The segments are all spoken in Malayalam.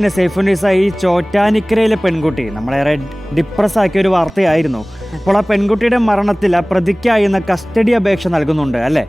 പിന്നെ സൈഫുനിസ ഈ ചോറ്റാനിക്കരയിലെ പെൺകുട്ടി. നമ്മളേറെ ഡിപ്രസ് ആക്കിയ ഒരു വാർത്തയായിരുന്നു. അപ്പോൾ ആ പെൺകുട്ടിയുടെ മരണത്തിൽ ആ പ്രതിക്കായി എന്ന കസ്റ്റഡി അപേക്ഷ നൽകുന്നുണ്ട് അല്ലേ?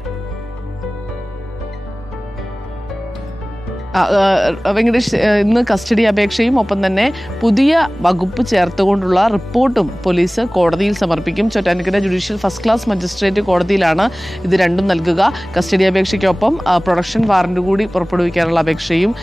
വെങ്കടേഷ് ഇന്ന് കസ്റ്റഡി അപേക്ഷയും ഒപ്പം തന്നെ പുതിയ വകുപ്പ് ചേർത്തുകൊണ്ടുള്ള റിപ്പോർട്ടും പോലീസ് കോടതിയിൽ സമർപ്പിക്കും. Chottanikkara judicial first class magistrate കോടതിയിലാണ് ഇത് രണ്ടും നൽകുക. കസ്റ്റഡി അപേക്ഷയ്ക്കൊപ്പം പ്രൊഡക്ഷൻ വാറന്റ് കൂടി പുറപ്പെടുവിക്കാനുള്ള അപേക്ഷയും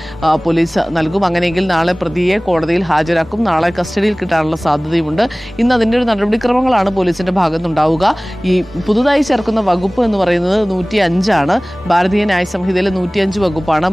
പോലീസ് നൽകും. അങ്ങനെയെങ്കിൽ നാളെ പ്രതിയെ കോടതിയിൽ ഹാജരാക്കും. നാളെ കസ്റ്റഡിയിൽ കിട്ടാനുള്ള സാധ്യതയുമുണ്ട്. ഇന്ന് അതിന്റെ ഒരു നടപടിക്രമങ്ങളാണ് പോലീസിന്റെ ഭാഗത്തുണ്ടാവുക ഈ പുതുതായി ചേർക്കുന്ന വകുപ്പ് എന്ന് പറയുന്നത് നൂറ്റി അഞ്ചാണ് ഭാരതീയ ന്യായ സംഹിതയിലെ നൂറ്റിയഞ്ച് വകുപ്പാണ്.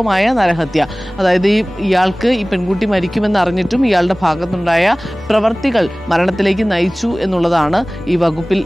മനഃപൂർവമായ നരഹത്യ. അതായത് ഈ ഇയാൾക്ക് ഈ പെൺകുട്ടി മരിക്കുമെന്ന് അറിഞ്ഞിട്ടും ഇയാളുടെ ഭാഗത്തുണ്ടായ പ്രവർത്തികൾ മരണത്തിലേക്ക് നയിച്ചു എന്നുള്ളതാണ് ഈ വകുപ്പിൽ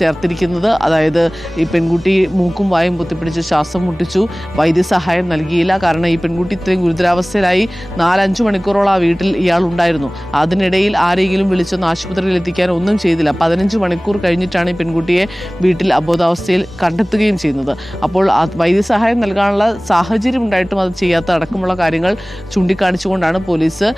ചേർത്തിരിക്കുന്നത്. അതായത് ഈ പെൺകുട്ടി മൂക്കും വായും പൊത്തിപ്പിടിച്ച് ശ്വാസം മുട്ടിച്ചു. വൈദ്യസഹായം നൽകിയില്ല. കാരണം ഈ പെൺകുട്ടി ഇത്രയും ഗുരുതരാവസ്ഥയിലായി നാലഞ്ച് മണിക്കൂറോളം ആ വീട്ടിൽ ഇയാൾ ഉണ്ടായിരുന്നു. അതിനിടയിൽ ആരെങ്കിലും വിളിച്ചൊന്ന് ആശുപത്രിയിൽ എത്തിക്കാൻ ഒന്നും ചെയ്തില്ല. പതിനഞ്ച് മണിക്കൂർ കഴിഞ്ഞിട്ടാണ് ഈ പെൺകുട്ടിയെ വീട്ടിൽ അബോധാവസ്ഥയിൽ കണ്ടെത്തുകയും ചെയ്യുന്നത്. അപ്പോൾ വൈദ്യസഹായം നൽകാനുള്ള സാഹചര്യം ഉണ്ടായിട്ടും അത് ചെയ്യാത്ത അടക്കമുള്ള കാര്യങ്ങൾ ചൂണ്ടിക്കാണിച്ചുകൊണ്ടാണ് പോലീസ്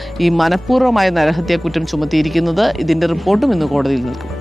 ഈ മനഃപൂർവമായ നരഹത്യാ കുറ്റം ചുമത്തിയിരിക്കുന്നത്. ഇതിന്റെ റിപ്പോർട്ടും ഇന്ന് കോടതിയിൽ നിൽക്കും.